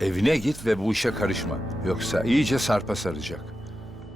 Evine git ve bu işe karışma. Yoksa iyice sarpa saracak.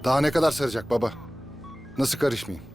Daha ne kadar saracak baba? Nasıl karışmayayım?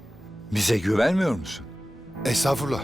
Bize güvenmiyor musun? Estağfurullah.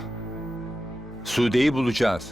Sude'yi bulacağız.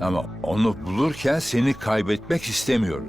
Ama onu bulurken seni kaybetmek istemiyorum.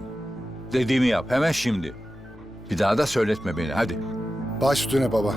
Dediğimi yap hemen şimdi. Bir daha da söyletme beni hadi. Baş üstüne baba.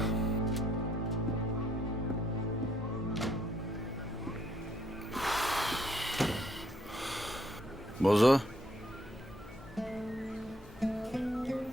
Bozo,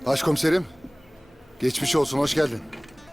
Başkomiserim. Geçmiş olsun, hoş geldin.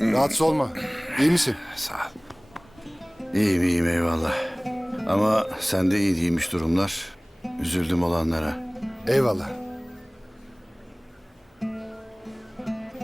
Rahatsız olma. İyi misin? sağ ol. İyiyim iyiyim eyvallah. Ama sende iyi değilmiş durumlar. Üzüldüm olanlara. Eyvallah.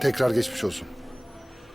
Tekrar geçmiş olsun.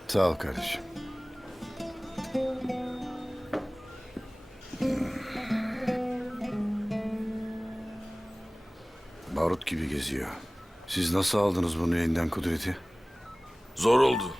Sağ ol kardeşim. Barut gibi geziyor. Siz nasıl aldınız bunu elinden kudreti? Zor oldu.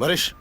Barış.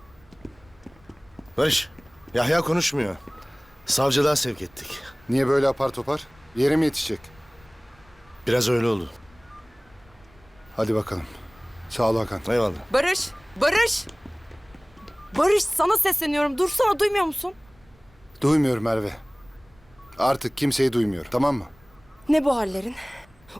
Barış. Yahya konuşmuyor. Savcılığa sevk ettik. Niye böyle apar topar? Yere mi yetişecek? Biraz öyle oldu. Hadi bakalım. Sağ ol Hakan. Eyvallah. Barış, Barış. Barış sana sesleniyorum. Dursana duymuyor musun? Duymuyorum Merve. Artık kimseyi duymuyorum, tamam mı? Ne bu hallerin?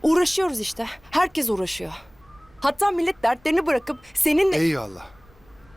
Uğraşıyoruz işte. Herkes uğraşıyor. Hatta millet dertlerini bırakıp seninle... Eyvallah.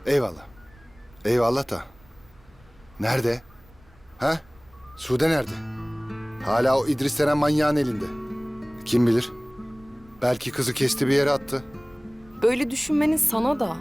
Eyvallah. Eyvallah da. Nerede? Ha? Sude nerede? Hala o İdris denen manyağın elinde. Kim bilir? Belki kızı kesti bir yere attı. Böyle düşünmenin sana da,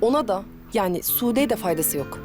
ona da, yani Sude'ye de faydası yok.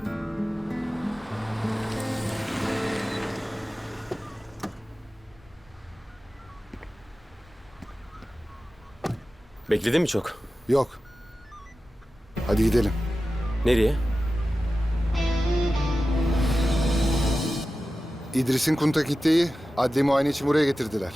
Bekledin mi çok? Yok. Hadi gidelim. Nereye? İdris'in Kuntakitte'yi adli muayene için buraya getirdiler.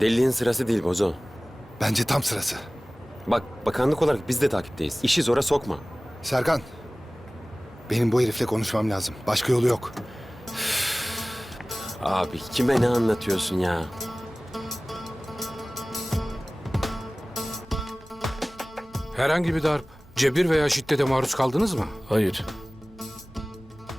Deliliğin sırası değil Bozo. Bence tam sırası. Bak bakanlık olarak biz de takipteyiz. İşi zora sokma. Serkan. Benim bu herifle konuşmam lazım. Başka yolu yok. Abi kime ne anlatıyorsun ya? Herhangi bir darp, cebir veya şiddete maruz kaldınız mı? Hayır,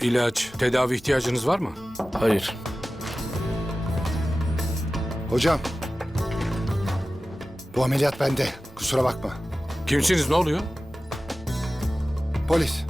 İlaç, tedavi ihtiyacınız var mı? hayır. Hocam. Bu ameliyat bende. Kusura bakma. Kimsiniz, ne oluyor? Polis.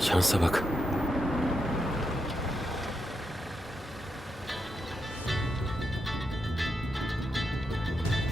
Şansa bak.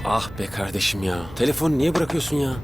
Ah be kardeşim ya. Telefonu niye bırakıyorsun ya?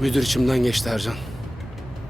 Müdür içimden geçti Ercan.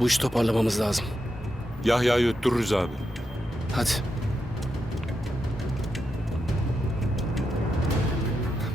Bu işi toparlamamız lazım. Yahya'yı öttürürüz abi. Hadi.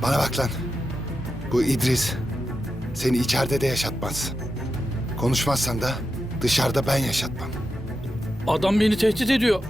Bana bak lan. Bu İdris seni içeride de yaşatmaz. Konuşmazsan da dışarıda ben yaşatmam. Adam beni tehdit ediyor.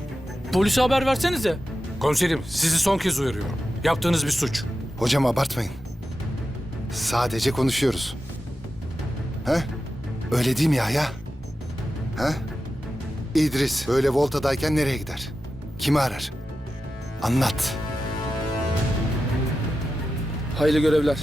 Polise haber versenize. Komiserim, sizi son kez uyarıyorum. Yaptığınız bir suç. Hocam abartmayın. Sadece konuşuyoruz. He? Öyle değil mi Yahya? He? İdris böyle voltadayken nereye gider? Kimi arar? Anlat. Hayırlı görevler.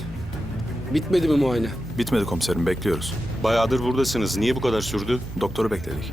Bitmedi mi muayene? Bitmedi komiserim bekliyoruz. Bayağıdır buradasınız. Niye bu kadar sürdü? Doktoru bekledik.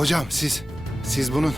Hocam siz, siz bunun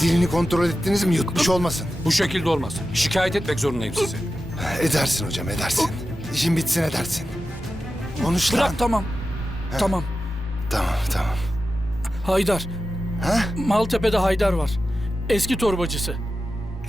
dilini kontrol ettiniz mi? Yutmuş olmasın. Bu şekilde olmaz. Şikayet etmek zorundayım sizi. Edersin hocam edersin. İşin bitsin edersin. Konuş lan. Bırak tamam. Tamam. Tamam tamam. Haydar. Ha? Maltepe'de Haydar var. Eski torbacısı.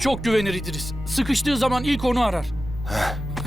Çok güvenir İdris. Sıkıştığı zaman ilk onu arar.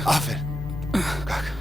Aferin. Kalk.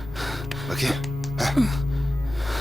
Bakayım. Heh.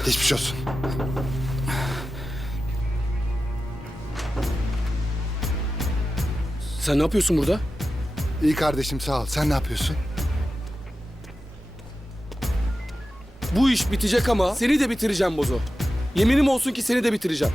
Geçmiş olsun. Sen ne yapıyorsun burada? İyi kardeşim sağ ol. Sen ne yapıyorsun? Bu iş bitecek ama seni de bitireceğim Bozo. Yeminim olsun ki seni de bitireceğim.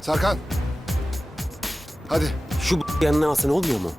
Sarkan. Hadi Şu b- yanına alsana olmuyor mu?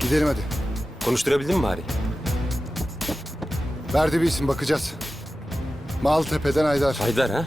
gidelim hadi. Konuşturabildin mi bari? Verdi bir isim bakacağız. Maltepe'den Aydar. Haydar ha?